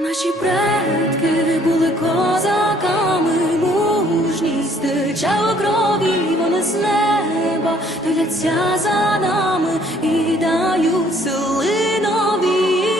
Наші предки були козаками, мужність тече у крові, вони з неба дивляться за нами і дають сили нові.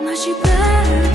Наші предки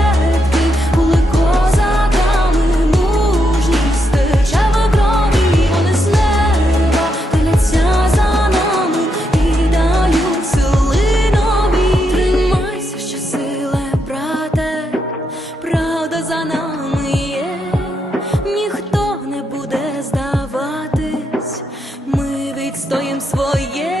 достоїм своє.